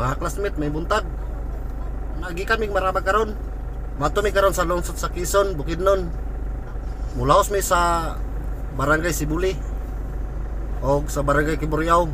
Mga classmate, may buntag. Nagi kami marabag karon. Mato mi karon sa lungsod sa Quezon, Bukidnon. Mulaos mi sa Barangay Sibuli. O sa Barangay Kiburyaw.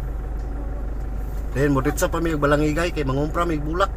Then muditsa pa mi og balangigay kay mangumpra mi bulak.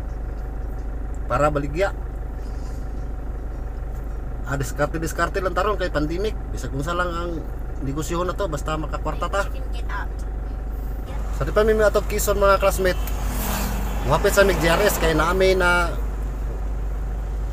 Para baligya. Ah, diskarte-diskarte lang taron kay pandemic. Bisag kung sa lang ang negosyo na to basta makakwarta ta. Sa di pa mi atong Quezon mga classmate. Muhapit sa mig GRS kay naami na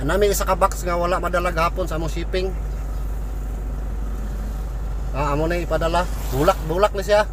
namin isa ka box nga wala madala gahapon sa among shipping. Ah, amo na ipadala. Bulak, bulak na siya.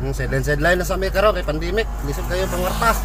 Hmm, sideline sideline na sa may karon kay pandemic. Lisod kayo pangwarta.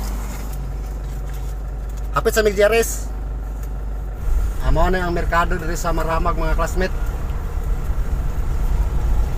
Hapit sa mig GRS. Amo na ang merkado diri sa Maramag mga classmate.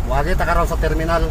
Wagi ta karon sa terminal.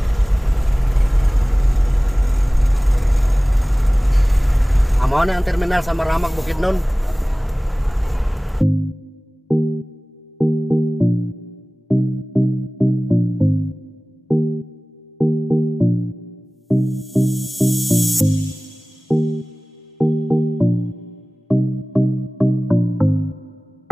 Amo na ang terminal sa Maramag Bukidnon.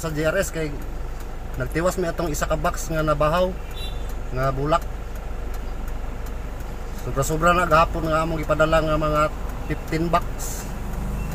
Sa GRS kay nagtiwas mi atong isa ka box nga nabahaw nga bulak. Sobra-sobra na gahapon nga among ipadala nga mga 15 box.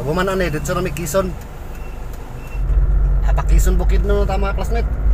Pag man ani dito na may Quezon. Apa Quezon bukid no ta mga classmate.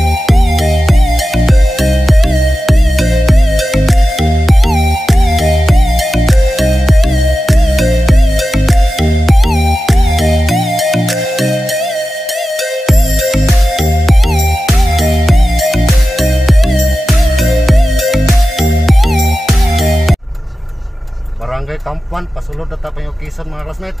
Tapang yung Quezon mga classmate.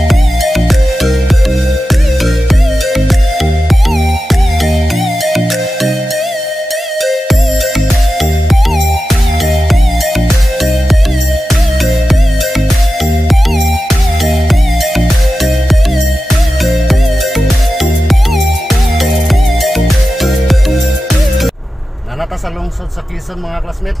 sa lungsod sa Quezon mga classmate.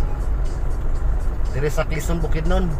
Dire sa Quezon Bukidnon.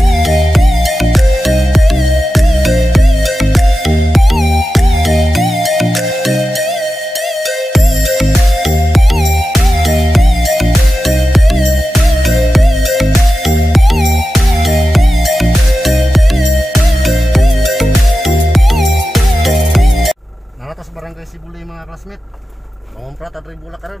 At rin bulak karon.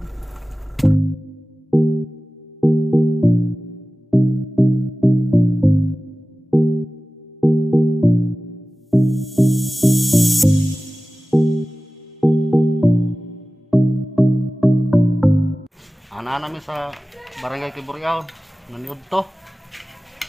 Ana namin sa barangay Kiburiaw. Naniud to.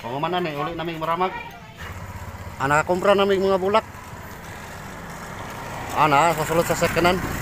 Pangumanan eh, uli namin maramag. Ana kumpra namin mga bulak. Ana, sasulod sa sekanan.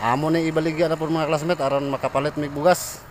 Amo ni ibaligya na po mga classmate aron makapalit mig bugas.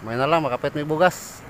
May na lang makapit mig bugas.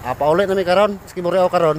Apa ulit nami karon, ski ako karon.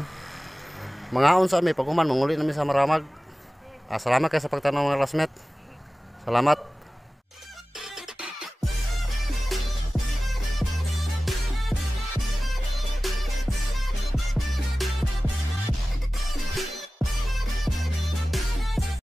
Mangaon sa mi paghuman manguli nami sa maramag. Ah, salamat kay sa pagtanaw mga classmate. Salamat.